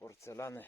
porcelanę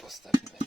postawimy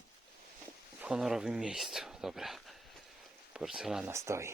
w honorowym miejscu. Dobra. Porcelana stoi.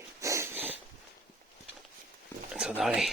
Co dalej?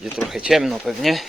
Będzie trochę ciemno pewnie.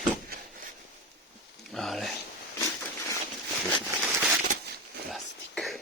Ale plastik.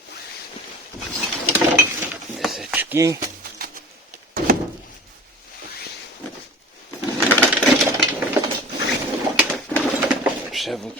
Deseczki.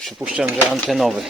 Przypuszczam, że antenowy.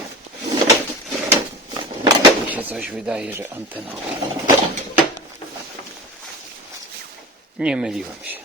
Mi się coś wydaje, że antenowy. Nie myliłem się.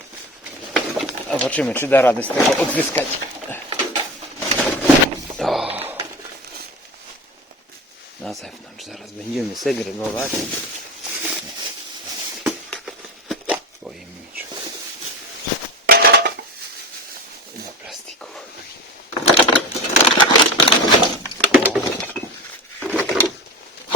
Zobaczymy, czy da radę z tego odzyskać. O. Na zewnątrz zaraz będziemy segregować. Nie. Pojemniczek. Do plastiku. O.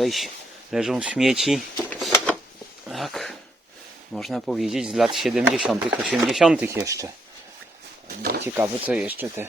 Tutaj leżą śmieci. Tak. Można powiedzieć z lat 70., 80. jeszcze. Będzie ciekawe, co jeszcze te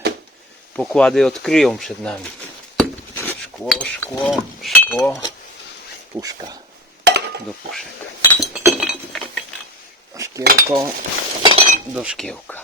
pokłady odkryją przed nami. Szkło, szkło, szkło, puszka do puszek. Szkiełko do szkiełka.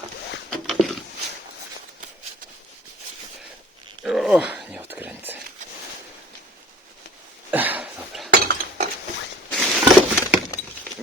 O, nie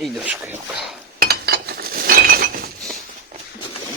I do szkiełka.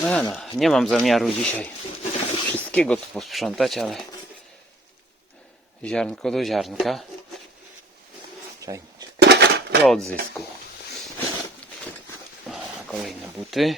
No, no, nie mam zamiaru dzisiaj wszystkiego tu posprzątać, ale ziarnko do ziarnka. Czajniczek. Do odzysku. Kolejne buty.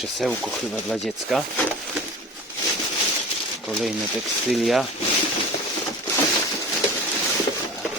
Krzesełko chyba dla dziecka. Kolejne tekstylia.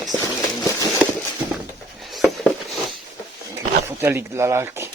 Jest kolejny. Jest. Fotelik dla lalki.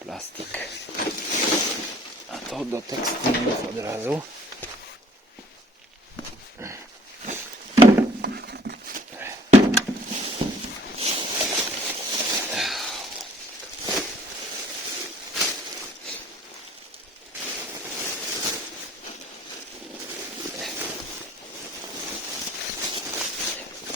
Plastik. A to do tekstyliów od razu.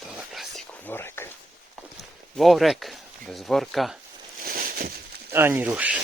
To dla plastiku. Worek. Worek. Bez worka. Ani rusz.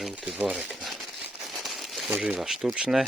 Żółty worek na tworzywa sztuczne.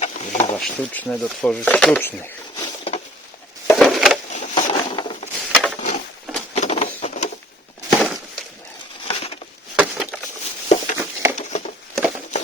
Tworzywa sztuczne do tworzyw sztucznych.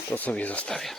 To sobie zostawiam.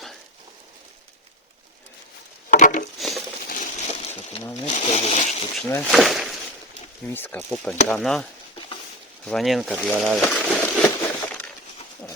Co tu mamy? Tworzywa sztuczne. Miska popękana. Wanienka dla lalek.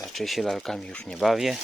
Raczej się lalkami już nie bawię.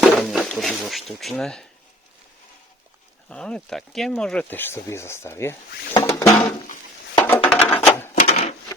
Fajne tworzywo sztuczne. Ale takie może też sobie zostawię.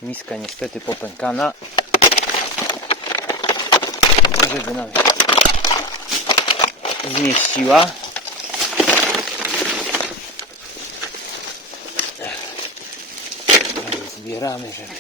Miska niestety popękana. Żeby nam zmieściła. I Zbieramy, żeby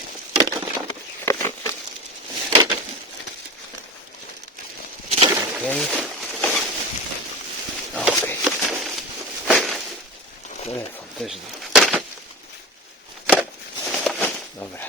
Okej. Okej. Telefon też nie. Dobra.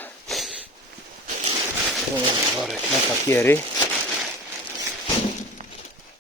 Worek na papiery.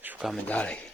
Szukamy dalej.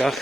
Torbach.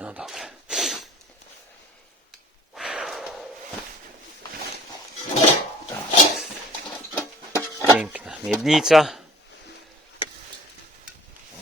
No dobra. Piękna miednica.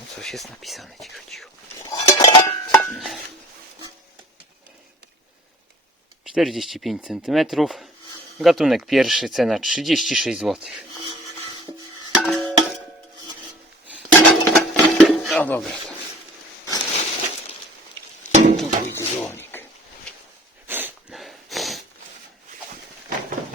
No, coś jest napisane, cicho, cicho. 45 cm. Gatunek pierwszy, cena 36 zł. No dobra. Tu pójdzie.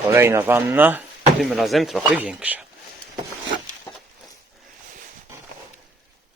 Kolejna wanna, tym razem trochę większa.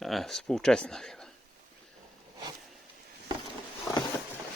E, współczesna chyba.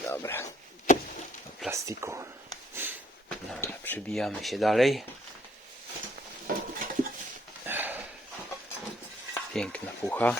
Dobra. Do plastiku. Dobra, przybijamy się dalej. Piękna pucha.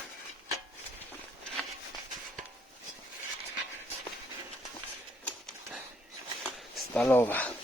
Stalowa.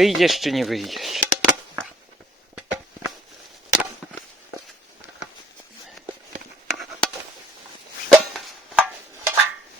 Wyjdziesz czy nie wyjdziesz?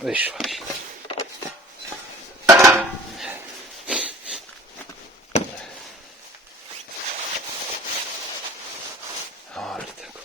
Wyszłaś. Ale tego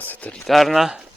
satelitarna.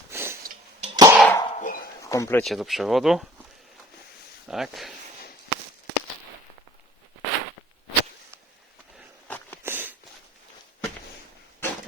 Komplecie do przewodu. Tak.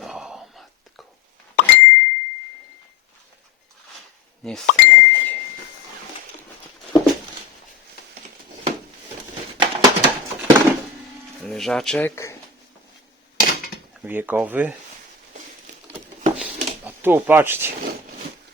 O matko. Niesamowicie. Leżaczek wiekowy. A tu patrzcie,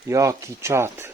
jaki czat.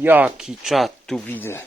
Jaki czat tu widzę.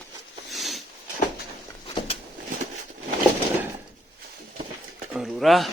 Rura.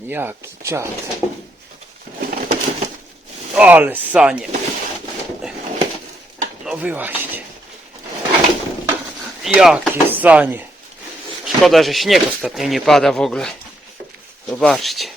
Jaki czat. Ale sanie. No wyłaźcie. Jakie sanie. Szkoda, że śnieg ostatnio nie pada w ogóle. Zobaczcie.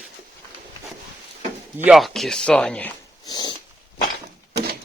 Jakie sanie.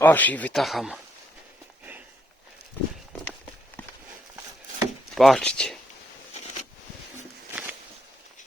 Aż i wytacham. Patrzcie.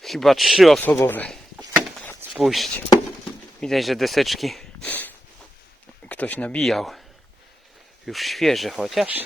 Chyba trzyosobowe. Spójrzcie. Widać, że deseczki ktoś nabijał. Już świeże chociaż.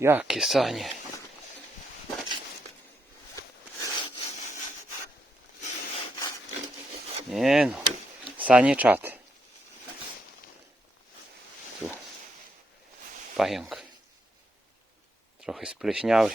Jakie sanie. Nie no. Sanie czat. Pająk. Trochę spleśniały.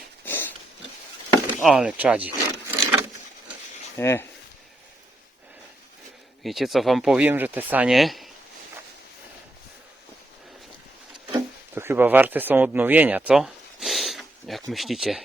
Ale czadzik. Nie. Wiecie co wam powiem, że te sanie to chyba warte są odnowienia, co? Jak myślicie?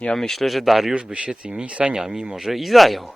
Ja myślę, że Dariusz by się tymi saniami może i zajął.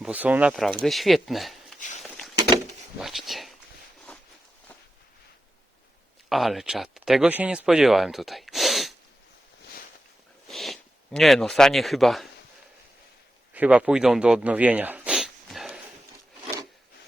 Bo są naprawdę świetne. Zobaczcie. Ale czad. Tego się nie spodziewałem tutaj. Nie no, sanie chyba chyba pójdą do odnowienia.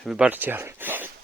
Wybaczcie, ale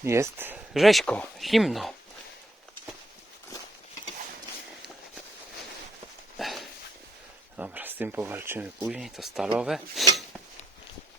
jest rzeźko, zimno. Dobra, z tym powalczymy później, to stalowe.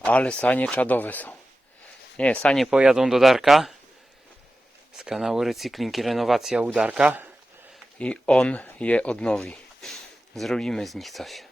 Ale sanie czadowe są. Nie, sanie pojadą do Darka z kanału Recykling i Renowacja u Darka i on je odnowi. Zrobimy z nich coś.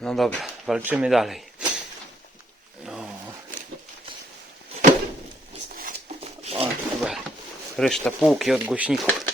No dobra, walczymy dalej. No. O, chyba Reszta półki od głośników.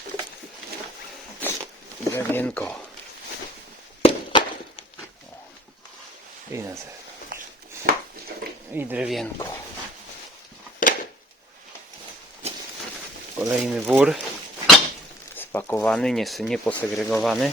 Drewienko. I na zewnątrz. I drewienko. Kolejny wór. Spakowany, nie, nie posegregowany.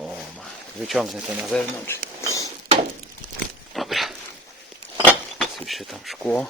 O, wyciągnę to na zewnątrz. Dobra. Słyszę tam szkło.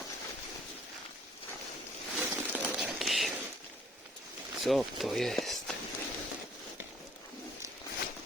Jakiś. Co to jest?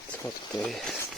Co to jest?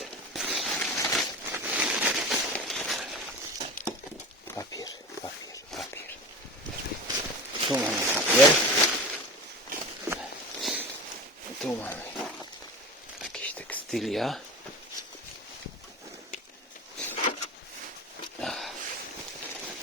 Papier, papier, papier. Tu mamy papier. Tu mamy jakieś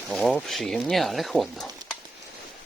O, przyjemnie, ale chłodno.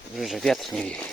Dobrze, że wiatr nie wieje.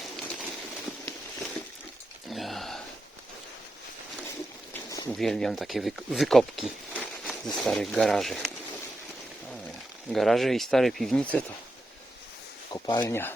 Uwielbiam takie wyk- wykopki ze starych garaży. Garaże i stare piwnice to kopalnia.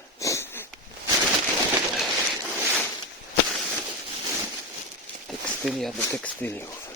Tekstylia do tekstyliów.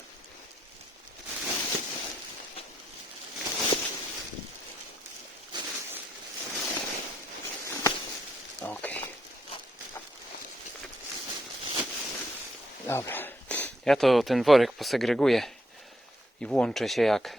Okej. Dobra. Ja to ten worek posegreguję i włączę się jak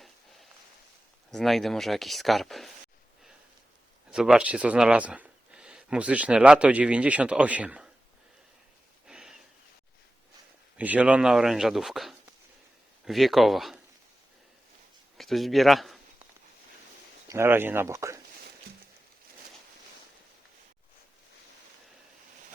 znajdę może jakiś skarb. Zobaczcie co znalazłem. Muzyczne lato 98. Zielona orężadówka. Wiekowa. Ktoś zbiera? Na razie na bok.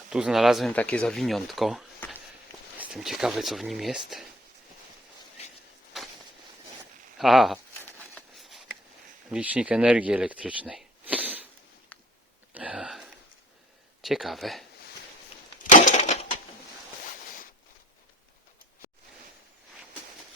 A tu znalazłem takie zawiniątko. Jestem ciekawy co w nim jest. A, licznik energii elektrycznej. Ciekawe.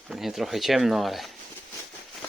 Pewnie trochę ciemno, ale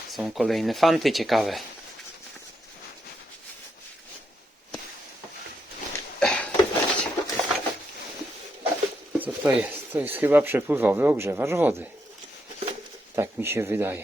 są kolejne fanty ciekawe. Ech, zobaczcie. Co to jest? To jest chyba przepływowy ogrzewacz wody. Tak mi się wydaje.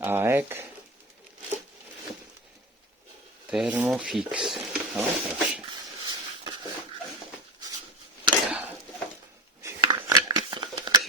AEK Thermofix. O, proszę.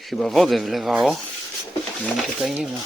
Chyba wodę wlewało. No tutaj nie ma.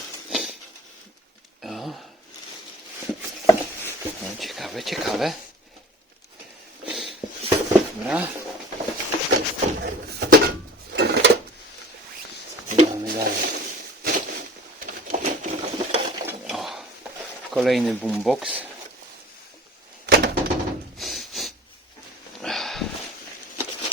O. No, ciekawe, ciekawe. Dobra. Co tu mamy dalej? O. Kolejny boombox.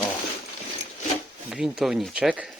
O. Gwintowniczek.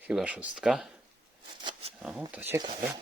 Chyba szóstka. O, to ciekawe.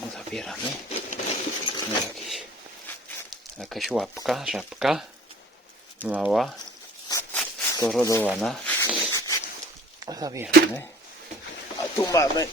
No, zabieramy. No, jakiś, jakaś łapka, żabka. Mała. Porodowana. Zabieramy. A tu mamy.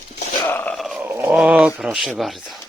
O, proszę bardzo.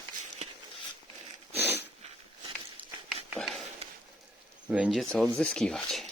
będzie co odzyskiwać.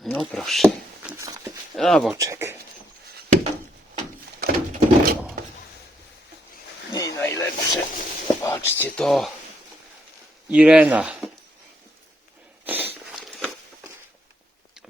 No proszę. A boczek. I najlepsze. Patrzcie to. Irena.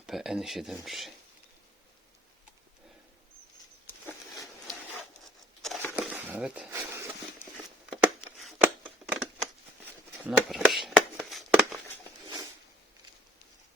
PN73. Nawet No proszę.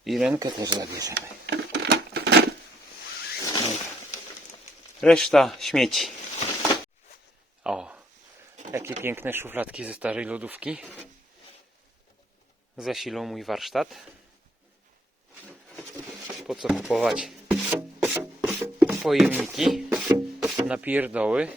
I rękę też zabierzemy. Reszta śmieci. O, jakie piękne szufladki ze starej lodówki. Zasilą mój warsztat. Po co kupować pojemniki na pierdoły,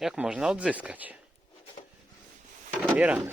jak można odzyskać. Zabieramy.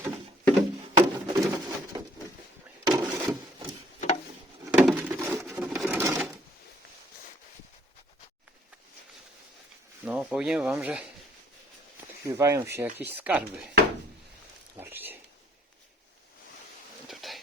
No, powiem wam, że ukrywają się jakieś skarby. Zobaczcie. Tutaj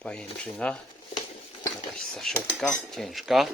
pajęczyna. Jakaś saszetka ciężka.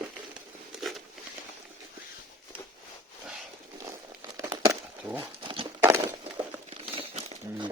Tu? Mm.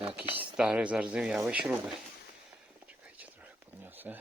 Jakieś stare, zardzewiałe śruby. Czekajcie, trochę podniosę.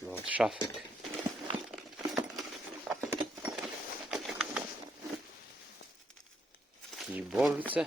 Chyba od szafek. Jakieś bolce.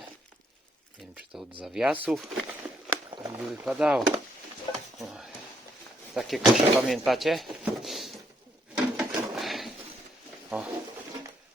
Nie wiem, czy to od zawiasów. Tak by wypadało. Takie kosze pamiętacie? O,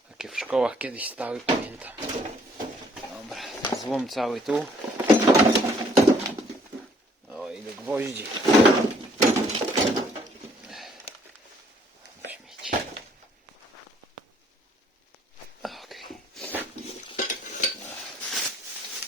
takie w szkołach kiedyś stały, pamiętam. Dobra, złom cały tu. O, ile gwoździ. Śmieci. Okej.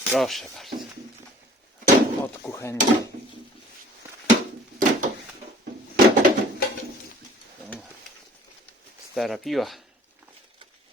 Proszę bardzo. Od kuchenki. Stara piła.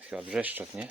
Chyba brzeszczot, nie?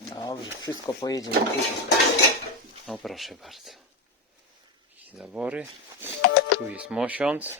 Dobrze, wszystko pojedzie na kuchnię. O proszę bardzo. Zawory. Tu jest mosiąc.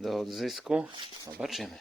Do odzysku. Zobaczymy.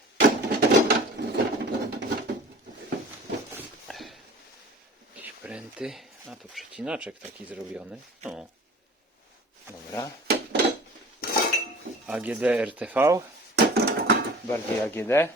Pręty. A to przecinaczek taki zrobiony. O. Dobra. AGD RTV. Bardziej AGD.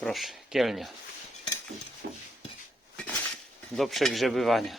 Proszę, kielnia. Do przegrzebywania.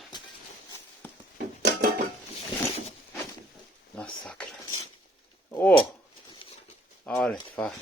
Masakra. O! Ale twarz.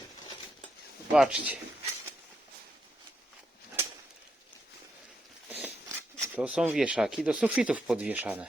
Zobaczcie. To są wieszaki do sufitów podwieszane.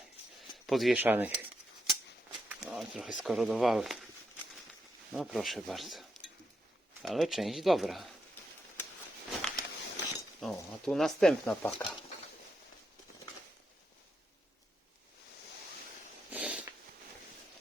Podwieszanych. O, trochę skorodowały. No proszę bardzo. Ale część dobra. O, a tu następna paka.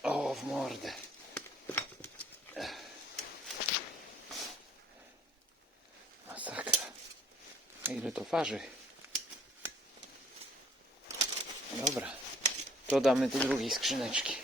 O, w mordę. Masakra. Ile to waży? Dobra. To damy do drugiej skrzyneczki.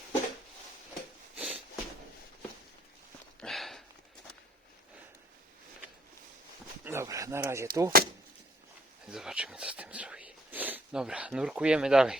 Dobra, na razie tu. Zobaczymy, co z tym zrobi. Dobra, nurkujemy dalej.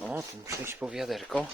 O, tu muszę iść po wiaderko.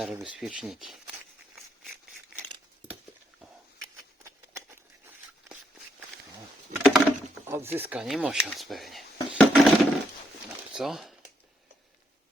Stare bezpieczniki. Odzyskanie mosiąc pewnie. No to co?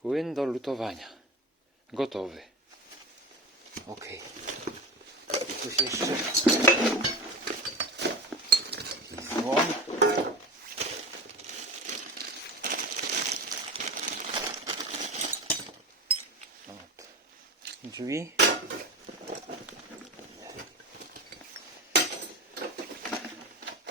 Płyn do lutowania. Gotowy. Ok. Coś jeszcze. Dzwon. Od. Drzwi.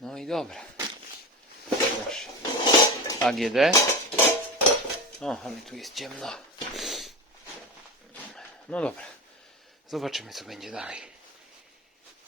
No i dobra. Proszę. AGD. O, ale tu jest ciemno. No dobra. Zobaczymy, co będzie dalej.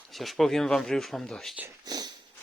Chociaż powiem wam, że już mam dość.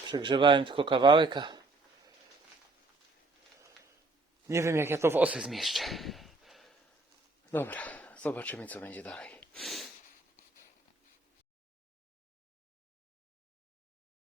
Przegrzewałem tylko kawałek, a nie wiem, jak ja to w osę zmieszczę. Dobra, zobaczymy, co będzie dalej.